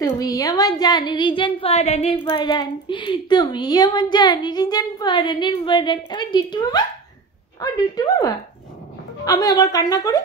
তুমি আমার জানেরই জান পারানের পারান তুমি আমার জানেরই জান পারানের পারান আমি ডিট্টু বাবা ও ডিট্টু বাবা আমি আবার কান্না করি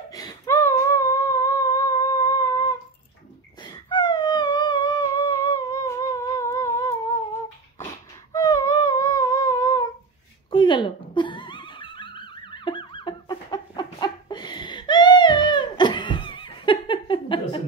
কই গেল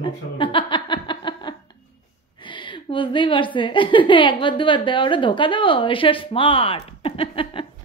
বুঝতেই পারছে। একবার দুবার ওটা ধোকা দেবো? এসব স্মার্ট